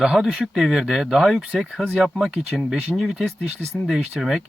Daha düşük devirde daha yüksek hız yapmak için 5. vites dişlisini değiştirmek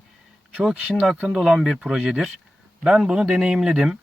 çoğu kişinin aklında olan bir projedir. Ben bunu deneyimledim.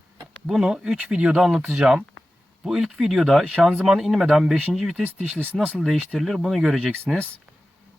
Bunu 3 videoda anlatacağım. Bu ilk videoda şanzıman inmeden 5. vites dişlisi nasıl değiştirilir bunu göreceksiniz.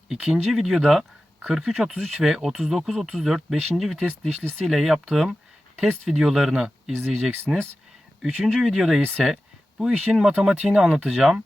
İkinci videoda 43-33 ve 39-34 5. vites dişlisi ile yaptığım test videolarını izleyeceksiniz. Üçüncü videoda ise bu işin matematiğini anlatacağım.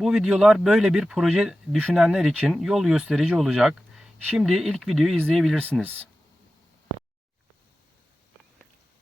Bu videolar böyle bir proje düşünenler için yol gösterici olacak. Şimdi ilk videoyu izleyebilirsiniz.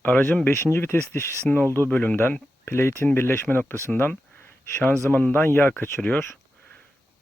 Aracın 5. vites dişlisinin olduğu bölümden plate'in birleşme noktasından şanzımanından yağ kaçırıyor.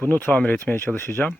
Bunu tamir etmeye çalışacağım.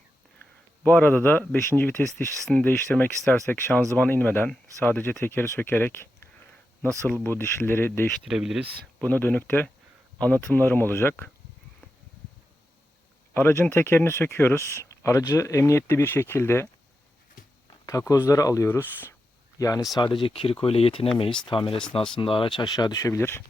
Bu arada da 5. vites dişlisini değiştirmek istersek şanzıman inmeden sadece tekeri sökerek nasıl bu dişlileri değiştirebiliriz? Buna dönük de anlatımlarım olacak. Aracın tekerini söküyoruz. Aracı emniyetli bir şekilde takozları alıyoruz. Yani sadece kirko ile yetinemeyiz. Tamir esnasında araç aşağı düşebilir.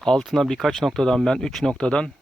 Altına birkaç noktadan ben 3 noktadan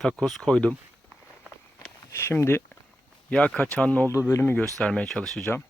takoz koydum. Şimdi yağ kaçağının olduğu bölümü göstermeye çalışacağım.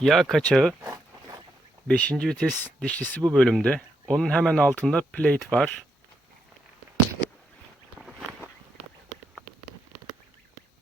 Yağ kaçağı 5. vites dişlisi bu bölümde. Onun hemen altında plate var.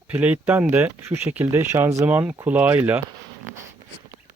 Plate'den de şu şekilde şanzıman kulağıyla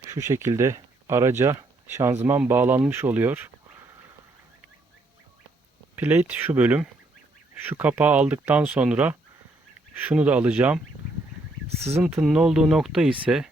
şu şekilde araca şanzıman bağlanmış oluyor. Plate şu bölüm. Şu kapağı aldıktan sonra şunu da alacağım. Sızıntının olduğu nokta ise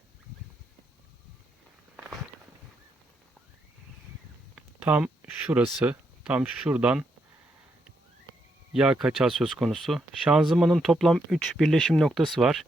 tam şurası. Tam şuradan yağ kaçağı söz konusu. Şanzımanın toplam 3 birleşim noktası var.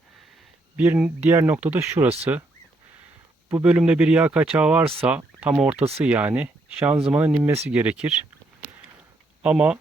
Bir diğer noktada şurası. Bu bölümde bir yağ kaçağı varsa tam ortası yani şanzımanın inmesi gerekir. Ama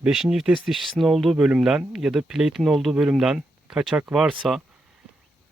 5. vites dişlisinin olduğu bölümden ya da plate'in olduğu bölümden kaçak varsa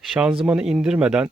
şanzımanı indirmeden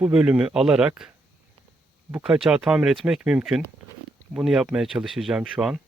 bu bölümü alarak bu kaçağı tamir etmek mümkün. Bunu yapmaya çalışacağım şu an.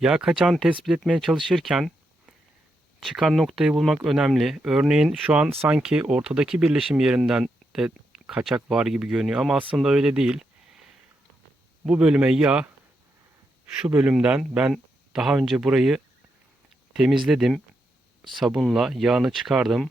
Yağ kaçağını tespit etmeye çalışırken çıkan noktayı bulmak önemli. Örneğin şu an sanki ortadaki birleşim yerinden de kaçak var gibi görünüyor ama aslında öyle değil. Bu bölüme yağ şu bölümden ben daha önce burayı temizledim. Sabunla yağını çıkardım.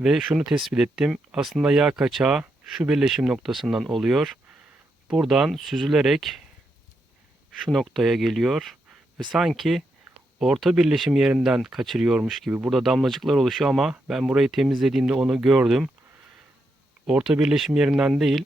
Ve şunu tespit ettim. Aslında yağ kaçağı şu birleşim noktasından oluyor. Buradan süzülerek şu noktaya geliyor. Ve sanki orta birleşim yerinden kaçırıyormuş gibi. Burada damlacıklar oluşuyor ama ben burayı temizlediğimde onu gördüm. Orta birleşim yerinden değil,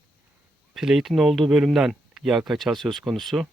plate'in olduğu bölümden yağ kaçağı söz konusu.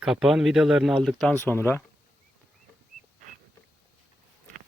Kapağın vidalarını aldıktan sonra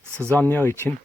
sızan yağ için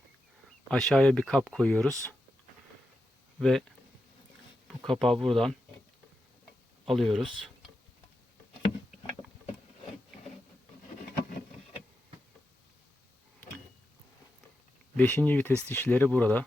aşağıya bir kap koyuyoruz. Ve bu kapağı buradan alıyoruz. Beşinci vites dişlileri burada.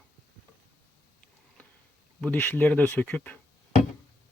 Bu dişlileri de söküp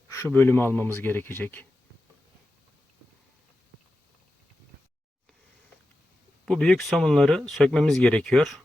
şu bölümü almamız gerekecek. Bu büyük somunları sökmemiz gerekiyor.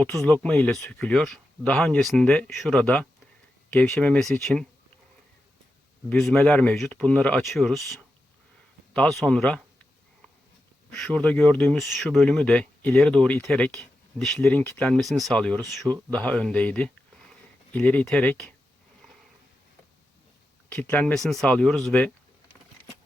30 lokma ile sökülüyor. Daha öncesinde şurada gevşememesi için büzmeler mevcut. Bunları açıyoruz. Daha sonra şurada gördüğümüz şu bölümü de ileri doğru iterek dişlerin kilitlenmesini sağlıyoruz. Şu daha öndeydi. İleri iterek kilitlenmesini sağlıyoruz ve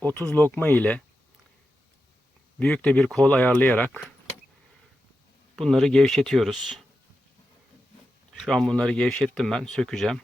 30 lokma ile büyük de bir kol ayarlayarak bunları gevşetiyoruz. Şu an bunları gevşettim ben. Sökeceğim.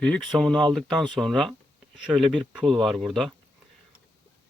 Büyük somunu aldıktan sonra şöyle bir pul var burada.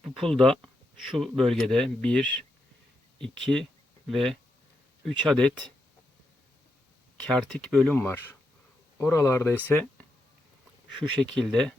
Bu pul da şu bölgede 1, 2 ve 3 adet kertik bölüm var. Oralarda ise şu şekilde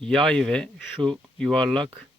yay ve şu yuvarlak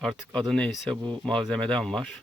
Artık adı neyse bu malzemeden var.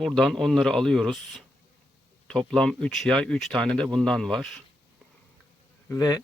Buradan onları alıyoruz. Toplam 3 yay, 3 tane de bundan var. Ve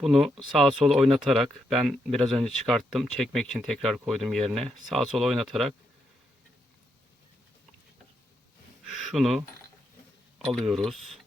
bunu sağa sola oynatarak ben biraz önce çıkarttım. Çekmek için tekrar koydum yerine. Sağa sola oynatarak şunu alıyoruz.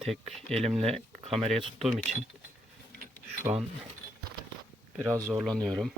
Tek elimle kamerayı tuttuğum için şu an biraz zorlanıyorum.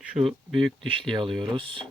Şu büyük dişliyi alıyoruz.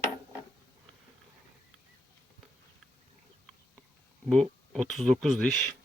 Bu 39 diş.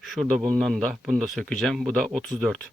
Şurada bulunan da bunu da sökeceğim. Bu da 34.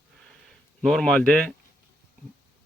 Normalde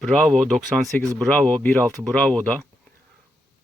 Bravo 98 Bravo 1.6 Bravo'da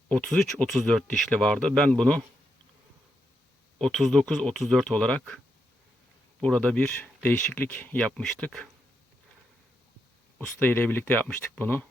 33 34 dişli vardı. Ben bunu 39 34 olarak burada bir değişiklik yapmıştık. Usta ile birlikte yapmıştık bunu.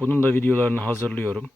Bunun da videolarını hazırlıyorum.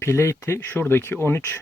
Plate'i şuradaki 13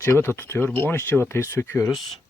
cıvata tutuyor. Bu 13 cıvatayı söküyoruz.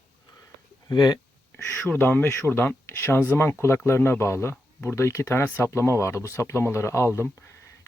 Ve şuradan ve şuradan şanzıman kulaklarına bağlı. Burada iki tane saplama vardı. Bu saplamaları aldım.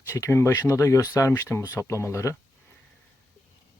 Çekimin başında da göstermiştim bu saplamaları.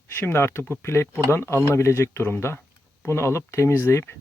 Şimdi artık bu plate buradan alınabilecek durumda. Bunu alıp temizleyip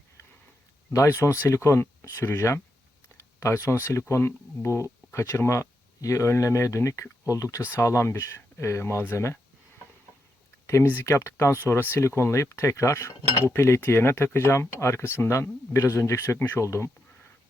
Dyson silikon süreceğim. Dyson silikon bu kaçırmayı önlemeye dönük oldukça sağlam bir e, malzeme. Temizlik yaptıktan sonra silikonlayıp tekrar bu plate'i yerine takacağım. Arkasından biraz önce sökmüş olduğum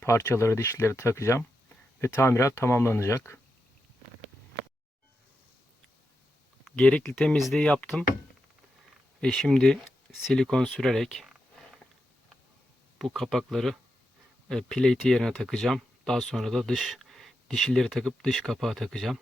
parçaları, dişleri takacağım ve tamirat tamamlanacak. Gerekli temizliği yaptım ve şimdi silikon sürerek bu kapakları e, yerine takacağım. Daha sonra da dış dişileri takıp dış kapağı takacağım.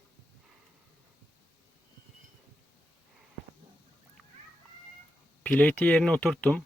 Plate'i yerine oturttum.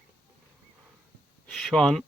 Şu an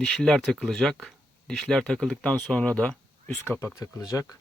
dişliler takılacak. Dişler takıldıktan sonra da üst kapak takılacak.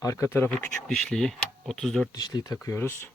Arka tarafa küçük dişliyi 34 dişliyi takıyoruz.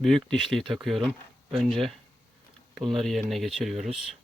Büyük dişliyi takıyorum. Önce bunları yerine geçiriyoruz.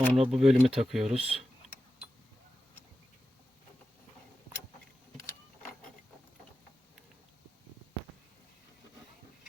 Sonra bu bölümü takıyoruz.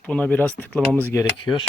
Buna biraz tıklamamız gerekiyor.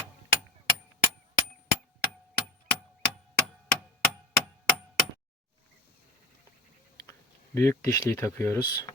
Büyük dişliyi takıyoruz.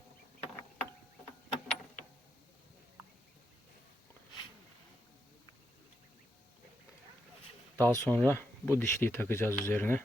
Daha sonra bu dişliyi takacağız üzerine.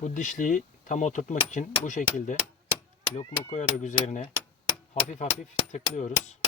Bu dişliyi tam oturtmak için bu şekilde lokma koyarak üzerine hafif hafif tıklıyoruz.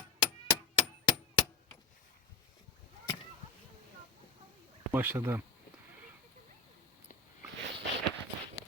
Başladım.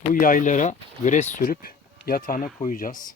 Bu yaylara gres sürüp yatağına koyacağız.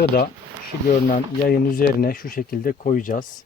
Bunları da şu görünen yayın üzerine şu şekilde koyacağız.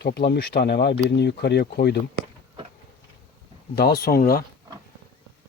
Toplam 3 tane var. Birini yukarıya koydum. Daha sonra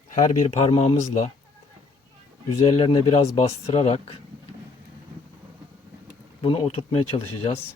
her bir parmağımızla üzerlerine biraz bastırarak bunu oturtmaya çalışacağız.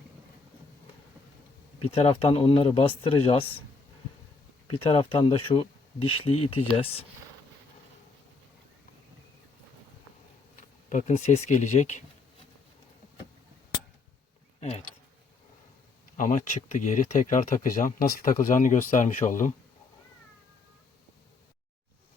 Bir taraftan onları bastıracağız. Bir taraftan da şu dişliği iteceğiz. Bakın ses gelecek. Evet. Ama çıktı geri. Tekrar takacağım. Nasıl takılacağını göstermiş oldum.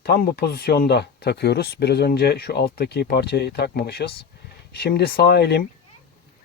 Tam bu pozisyonda takıyoruz. Biraz önce şu alttaki parçayı takmamışız. Şimdi sağ elim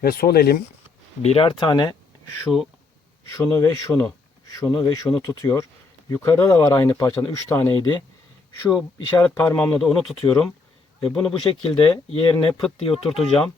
ve sol elim birer tane şu şunu ve şunu şunu ve şunu tutuyor. Yukarıda da var aynı parçanın 3 taneydi. Şu işaret parmağımla da onu tutuyorum. Ve bunu bu şekilde yerine pıt diye oturtacağım.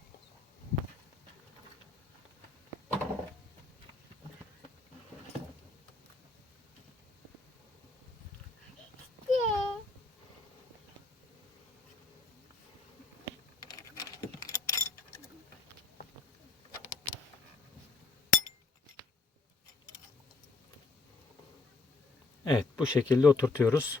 Evet bu şekilde oturtuyoruz.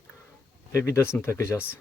Ve vidasını takacağız.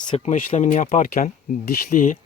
Sıkma işlemini yaparken dişliyi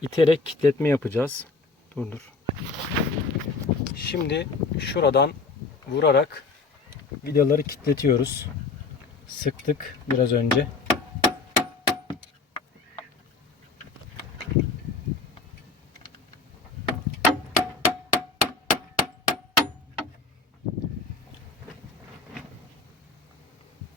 iterek kitletme yapacağız. Dur dur. Şimdi şuradan vurarak vidaları kitletiyoruz. Sıktık biraz önce.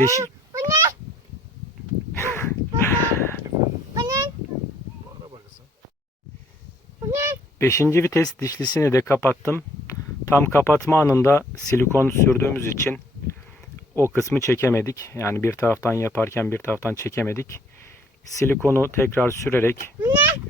Beş, beşinci vites dişlisini de kapattım. Tam kapatma anında silikon sürdüğümüz için o kısmı çekemedik. Yani bir taraftan yaparken bir taraftan çekemedik. Silikonu tekrar sürerek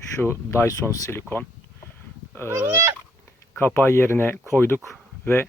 şu Dyson silikon e, kapağı yerine koyduk ve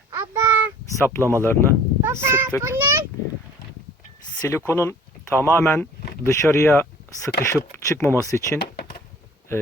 saplamalarını sıktık. Silikonun tamamen dışarıya sıkışıp çıkmaması için e,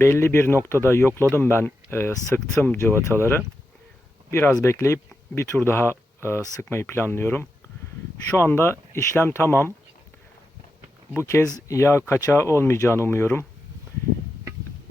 belli bir noktada yokladım ben e, sıktım cıvataları. Biraz bekleyip bir tur daha e, sıkmayı planlıyorum. Şu anda işlem tamam. Bu kez yağ kaçağı olmayacağını umuyorum.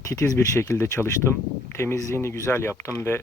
Titiz bir şekilde çalıştım. Temizliğini güzel yaptım ve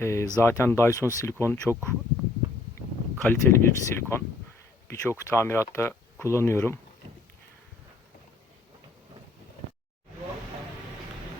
e, zaten Dyson silikon çok kaliteli bir silikon. Birçok tamiratta kullanıyorum.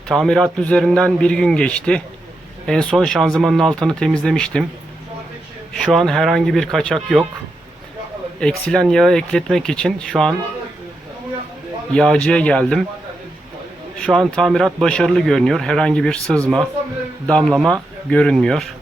Tamiratın üzerinden bir gün geçti. En son şanzımanın altını temizlemiştim. Şu an herhangi bir kaçak yok. Eksilen yağı ekletmek için şu an yağcıya geldim. Şu an tamirat başarılı görünüyor. Herhangi bir sızma, damlama görünmüyor.